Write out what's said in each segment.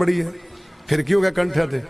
ਬੜੀ ਹੈ। ਫਿਰ ਕੀ ਹੋ ਗਿਆ ਕੰਠ ਤੇ?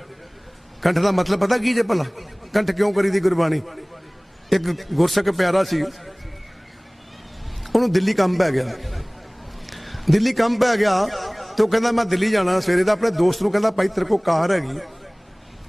ਕੰਠ ਦਾ ਮਤਲਬ ਪਤਾ ਕੀ ਜੇ ਭਲਾ? ਕੰਠ ਕਿਉਂ ਕਰੀ ਦੀ ਗੁਰਬਾਣੀ? ਇੱਕ ਗੁਰਸਕ ਪਿਆਰਾ ਸੀ। ਉਹਨੂੰ ਦਿੱਲੀ ਕੰਮ ਪੈ ਗਿਆ। ਦਿੱਲੀ ਕੰਮ ਪੈ ਗਿਆ ਤੇ ਉਹ ਕਹਿੰਦਾ, ਮੈਂ ਦਿੱਲੀ ਜਾਣਾ ਸਵੇਰੇ ਦਾ। ਆਪਣੇ ਦੋਸਤ ਨੂੰ ਕਹਿੰਦਾ, ਭਾਈ, ਤੇਰੇ ਕੋਲ ਕਾਰ ਹੈਗੀ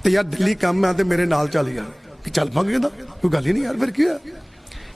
ਤੇ ਯਾਰ ਦਿੱਲੀ ਕੰਮ ਆ ਤੇ ਮੇਰੇ ਨਾਲ ਚੱਲ ਯਾਰ। ਕਿ ਚੱਲ ਪੰਗੇ ਕਹਿੰਦਾ ਕੋਈ ਗੱਲ ਹੀ ਨਹੀਂ ਯਾਰ, ਫਿਰ ਕੀ ਹੋਇਆ?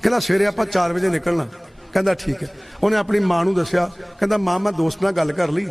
ਕਹਿੰਦਾ, ਸਵੇਰੇ ਆਪਾਂ 4 ਵਜੇ ਨਿਕਲਣਾ। ਕਹਿੰਦਾ, ਠੀਕ ਹੈ। ਉਹਨੇ ਆਪਣੀ ਮਾਂ ਨੂੰ ਦੱਸਿਆ। ਕਹਿੰਦਾ, ਮਾਂ, ਮੈਂ ਦੋਸਤ ਨਾਲ ਗੱਲ ਕਰ ਲਈ।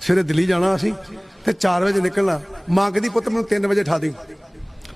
ਸਵੇਰੇ ਦਿੱਲੀ ਜਾਣਾ ਅਸੀਂ ਤੇ 4 ਵਜੇ ਨਿਕਲਣਾ। ਮਾਂ ਕਹਿੰਦੀ, ਪੁੱਤ, ਮੈਨੂੰ 3 ਵਜੇ ਠਾ ਦੇ।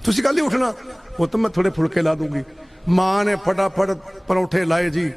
ਤੁਸੀਂ ਕੱਲ ਹੀ ਉੱਠਣਾ। ਪੁੱਤ, ਮੈਂ ਥੋੜੇ ਫੁਲਕੇ ਲਾ ਦੂੰਗੀ। ਮਾਂ ਨੇ ਫਟਾਫਟ ਪਰੌਂਠੇ ਲਾਏ ਜੀ।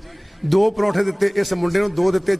ਦੋ ਪਰੌਂਠੇ ਦਿੱਤੇ, ਇਸ ਮੁੰਡੇ ਨੂੰ ਦੋ ਦਿੱਤੇ,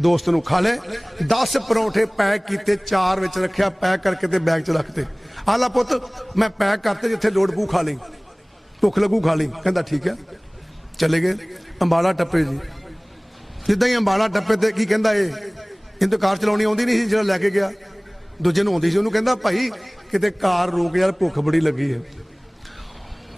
ਦੋਸਤ ਨੂੰ ਖਾ ਲੈ 10 ਪਰੌਂਠੇ ਪੈਕ ਕੀਤੇ, ਚਾਰ ਵਿੱਚ ਰੱਖਿਆ, ਪੈਕ ਕਰਕੇ ਤੇ ਬੈਗ 'ਚ ਰੱਖਤੇ ਆਲਾ ਪੁੱਤ, ਮੈਂ ਪੈਕ ਕਰਤੇ ਜਿੱਥੇ ਲੋੜ ਪੂ ਖਾ ਲਈ। ਭੁੱਖ ਲੱਗੂ, ਖਾ ਲਈ। ਕਹਿੰਦਾ, ਠੀਕ ਹੈ। ਚਲੇ ਗਏ। ਅੰਬਾਲਾ ਟੱਪੇ ਜੀ। ਜਿੱਦਾਂ ਹੀ ਅੰਬਾਲਾ ਟੱਪੇ ਤੇ ਕੀ ਕਹਿੰਦਾ ਇਹ ਇਹਨੂੰ ਤਾਂ ਕਾਰ ਚਲਾਉਣੀ ਆਉਂਦੀ ਨਹੀਂ ਸੀ, ਜਿਹੜਾ ਲੈ ਕੇ ਗਿਆ। ਦੂਜੇ ਨੂੰ ਆਉਂਦੀ ਸੀ, ਉਹਨੂੰ ਕਹਿੰਦਾ, ਭਾਈ, ਕਿਤੇ ਕਾਰ ਰੋਕ ਯਾਰ, ਭੁੱਖ ਬੜੀ ਲੱਗੀ ਹੈ।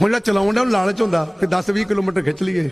ਹੁਣ ਜਿਹੜਾ ਚਲਾਉਣ ਦਾ ਲਾਲਚ ਹੁੰਦਾ ਕਿ 10 20 ਕਿਲੋਮੀਟਰ ਖਿੱਚ ਲਈਏ।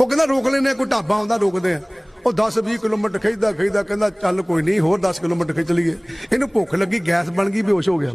ਉਹ ਕਹਿੰਦਾ, ਰੋਕ ਲੈਨੇ ਕੋਈ ਢਾਬਾ ਆਉਂਦਾ, ਰੋਕਦੇ ਆ ਉਹ 10 20 ਕਿਲੋਮੀਟਰ ਖਿੱਚਦਾ ਖਿੱਚਦਾ, ਕਹਿੰਦਾ, ਚੱਲ ਕੋਈ ਨਹੀਂ, ਹੋਰ 10 ਕਿਲੋਮੀਟਰ ਖਿੱਚ ਲਈਏ। ਇਹਨੂੰ ਭੁੱਖ ਲੱਗੀ, ਗੈਸ ਬਣ ਗਈ, ਬੇਹੋਸ਼ ਹੋ ਗਿਆ।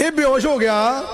ਇਹ ਬੇਹੋਸ਼ ਹੋ ਗਿਆ,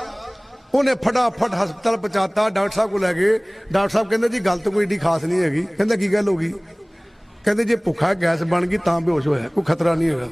ਉਹਨੇ ਫਟਾਫਟ ਹਸਪਤਾਲ ਪਹੁੰਚਾਤਾ, ਡਾਕਟਰ ਸਾਹਿਬ ਕੋਲ ਲੈ ਗਏ। ਡਾਕਟਰ ਸਾਹਿਬ ਕਹਿੰਦੇ, ਜੀ, ਗੱਲ ਤਾਂ ਕੋਈ ਏਡੀ ਖਾਸ ਨਹੀਂ ਹੈਗੀ। ਕਹਿੰਦਾ, ਕੀ ਗੱਲ ਹੋ ਗਈ? ਕਹਿੰਦੇ ਜੇ ਭੁੱਖਾ ਗੈਸ ਬਣ ਗਈ ਤਾਂ ਬੇਹੋਸ਼ ਹੋਇਆ, ਕੋਈ ਖਤਰਾ ਨਹੀਂ ਹੋਇਆ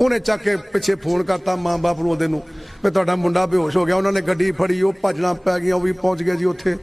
ਉਹਨੇ ਚੱਕ ਕੇ ਪਿੱਛੇ ਫੋਨ ਕਰਤਾ ਮਾਂ-ਬਾਪ ਨੂੰ ਉਹਦੇ ਨੂੰ, ਵੀ ਤੁਹਾਡਾ ਮੁੰਡਾ ਬੇਹੋਸ਼ ਹੋ ਗਿਆ, ਉਹਨਾਂ ਨੇ ਗੱਡੀ ਫੜੀ, ਉਹ ਭੱਜਣਾ ਪੈ ਗਿਆ ਉਹ ਵੀ ਪਹੁੰਚ ਗਿਆ ਜੀ ਉੱਥੇ।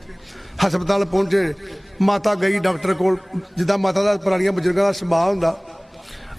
ਹਸਪਤਾਲ ਪਹੁੰਚੇ, ਮਾਤਾ ਗਈ ਡਾਕਟਰ ਕੋਲ, ਜਿੱਦਾਂ ਮਾਤਾ ਦਾ ਪੁਰਾਣੀਆਂ ਬਜ਼ੁਰਗਾਂ ਦਾ ਸੁਭਾਅ ਹੁੰਦਾ।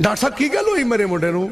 ਡਾਕਟਰ ਸਾਹਿਬ, ਕੀ ਗੱਲ ਹੋਈ ਮੇਰੇ ਮੁੰਡੇ ਨੂੰ?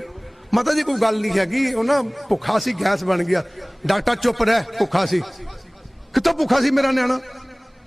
ਮਾਤਾ ਜੀ, ਕੋਈ ਗੱਲ ਨਹੀਂ ਹੈਗੀ, ਉਹ ਨਾ ਭੁੱਖਾ ਸੀ, ਗੈਸ ਬਣ ਗਿਆ। ਡਾਕਟਰ ਚੁੱਪ ਰਹਿ, ਭੁੱਖਾ ਸੀ। ਕਿੱਥੋਂ ਭੁੱਖਾ ਸੀ ਮੇਰਾ ਨਿਆਣਾ?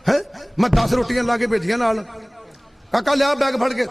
ਹੈ? ਮੈਂ 10 ਰੋਟੀਆਂ ਲਾ ਕੇ ਭੇਜੀਆਂ ਨਾਲ। ਕਾਕਾ, ਲਿਆ ਬੈਗ ਫੜ ਕੇ।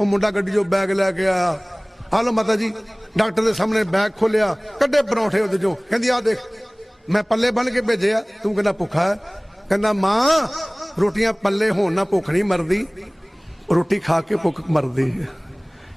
ਉਹ ਮੁੰਡਾ ਗੱਡੀ 'ਚੋਂ ਬੈਗ ਲੈ ਕੇ ਆਇਆ। ਆ ਲਓ ਮਾਤਾ ਜੀ, ਡਾਕਟਰ ਦੇ ਸਾਹਮਣੇ ਬੈਗ ਖੋਲਿਆ ਕੱਢੇ ਪਰੌਂਠੇ ਉਹਦੇ 'ਚੋਂ। ਕਹਿੰਦੀ ਆ ਦੇਖ, ਮੈਂ ਪੱਲੇ ਬਣ ਕੇ ਭੇਜਿਆ। ਤੂੰ ਕਹਿੰਦਾ, ਭੁੱਖਾ ਹੈ। ਕਹਿੰਦਾ, ਮਾਂ, ਰੋਟੀਆਂ ਪੱਲੇ ਹੋਣ ਨਾਲ ਭੁੱਖ ਨਹੀਂ ਮਰਦੀ। ਰੋਟੀ ਖਾ ਕੇ ਭੁੱਖ ਮਰਦੀ ਹੈ।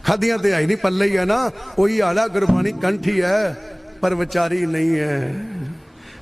ਖਾਦੀਆਂ ਤੇ ਆਈ ਨਹੀਂ, ਪੱਲੇ ਹੀ ਹੈ ਨਾ। ਉਹੀ ਆਲਾ ਗੁਰਬਾਣੀ ਕੰਠੀ ਹੈ, ਪਰ ਵਿਚਾਰੀ ਨਹੀਂ ਹੈ।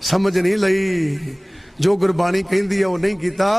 ਸਮਝ ਨਹੀਂ ਲਈ। ਜੋ ਗੁਰਬਾਣੀ ਕਹਿੰਦੀ ਹੈ ਉਹ ਨਹੀਂ ਕੀਤਾ।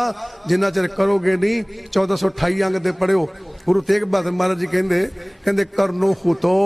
ਜਿੰਨਾ ਚਿਰ ਕਰੋਗੇ ਨਹੀਂ 1428 ਅੰਗ ਦੇ ਪੜਿਓ ਗੁਰੂ ਤੇਗ ਬਹਾਦਰ ਮਹਾਰਾਜ ਜੀ ਕਹਿੰਦੇ ਕਹਿੰਦੇ, ਕਰਨੋ ਹੁਤੋ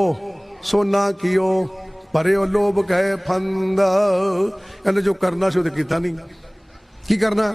ਸੋਨਾ ਕੀਓ ਪਰਿਓ ਲੋਭ ਕਹੇ ਫੰਦ। ਕਹਿੰਦੇ, ਜੋ ਕਰਨਾ ਸੀ, ਉਹ ਕੀਤਾ ਨਹੀਂ। ਕੀ ਕਰਨਾ?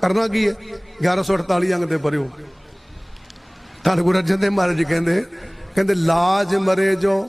ਕਰਨਾ ਕੀ ਹੈ? 1148 ਅੰਗ ਤੇ ਪੜਿਓ ਧੰਨ ਗੁਰੂ ਅਰਜਨ ਦੇਵ ਮਹਾਰਾਜ ਜੀ ਕਹਿੰਦੇ ਕਹਿੰਦੇ, ਲਾਜ ਮਰੇ ਜੋ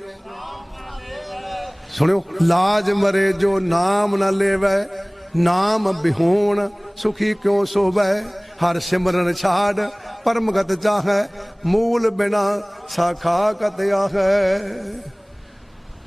ਸੁਣਿਓ, ਲਾਜ ਮਰੇ ਜੋ, ਨਾਮ ਨਾ ਲੈਵੈ ਨਾਮ ਬਿਹੋਣ, ਸੁਖੀ ਕਿਉ ਸੋਵੈ? ਹਰ ਸਿਮਰਨ ਛਾੜ, ਪਰਮਗਤ ਚਾਹੈ, ਮੂਲ ਬਿਨਾ ਸਾਖਾ ਕਤ ਆਹੈ।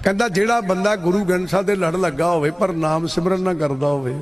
ਕਹਿੰਦਾ, ਜਿਹੜਾ ਬੰਦਾ ਗੁਰੂ ਗ੍ਰੰਥ ਸਾਹਿਬ ਦੇ ਲੜ ਲੱਗਾ ਹੋਵੇ, ਪਰ ਨਾਮ ਸਿਮਰਨ ਨਾ ਕਰਦਾ ਹੋਵੇ,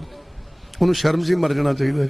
ਉਹਨੂੰ ਸ਼ਰਮ ਸੀ ਮਰ ਜਾਣਾ ਚਾਹੀਦਾ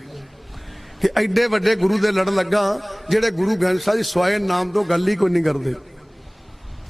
ਕਿ ਐਡੇ ਵੱਡੇ ਗੁਰੂ ਦੇ ਲੜ ਲੱਗਾ, ਜਿਹੜੇ ਗੁਰੂ ਗ੍ਰੰਥ ਸਾਹਿਬ ਜੀ ਸਵਾਏ ਨਾਮ ਤੋਂ ਗੱਲ ਹੀ ਕੋਈ ਨਹੀਂ ਕਰਦੇ।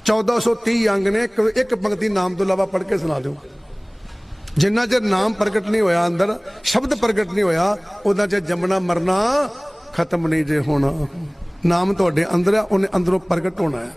1430 ਅੰਗ ਨੇ, ਇੱਕ ਇੱਕ ਪੰਕਤੀ ਨਾਮ ਤੋਂ ਇਲਾਵਾ ਪੜ੍ਹ ਕੇ ਸੁਣਾ ਦਿਓ। ਜਿੰਨਾ ਚਿਰ ਨਾਮ ਪ੍ਰਗਟ ਨਹੀਂ ਹੋਇਆ ਅੰਦਰ, ਸ਼ਬਦ ਪ੍ਰਗਟ ਨਹੀਂ ਹੋਇਆ, ਉਹਦਾ ਚਿਰ ਜੰਮਣਾ, ਮਰਨਾ ਖਤਮ ਨਹੀਂ ਜੇ ਹੋਣਾ। ਨਾਮ ਤੁਹਾਡੇ ਅੰਦਰ ਆ, ਉਹਨੇ ਅੰਦਰੋਂ ਪ੍ਰਗਟ ਹੋਣਾ ਹੈ।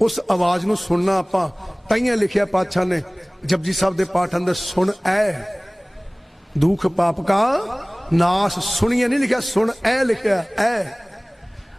ਉਸ ਆਵਾਜ਼ ਨੂੰ ਸੁਣਨਾ ਆਪਾਂ, ਤਾਈਆਂ ਲਿਖਿਆ ਪਾਤਸ਼ਾਹ ਨੇ, ਜਪਜੀ ਸਾਹਿਬ ਦੇ ਪਾਠ ਅੰਦਰ ਸੁਣ ਐ। ਦੁੱਖ ਪਾਪ ਕਾ ਨਾਸ ਸੁਣੀਏ, ਨਹੀਂ ਲਿਖਿਆ, ਸੁਣ ਐ ਲਿਖਿਆ, ਐ।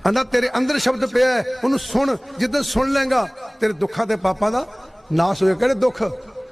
ਅੰਦਾ ਤੇਰੇ ਅੰਦਰ ਸ਼ਬਦ ਪਿਆ ਉਹਨੂੰ ਸੁਣ ਜਿੱਦਾਂ ਸੁਣ ਲੇਗਾ ਤੇਰੇ ਦੁੱਖਾਂ ਤੇ ਪਾਪਾਂ ਦਾ ਨਾਸ ਹੋਇਆ। ਕਿਹੜੇ ਦੁੱਖ?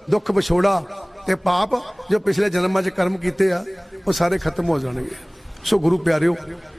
ਦੁੱਖ ਵਿਛੋੜਾ ਤੇ ਪਾਪ ਜੋ ਪਿਛਲੇ ਜਨਮਾਂ 'ਚ ਕਰਮ ਕੀਤੇ ਆ, ਉਹ ਸਾਰੇ ਖਤਮ ਹੋ ਜਾਣਗੇ। ਸੋ ਗੁਰੂ ਪਿਆਰਿਓ,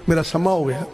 ਮੇਰਾ ਸਮਾਂ ਹੋ ਗਿਆ।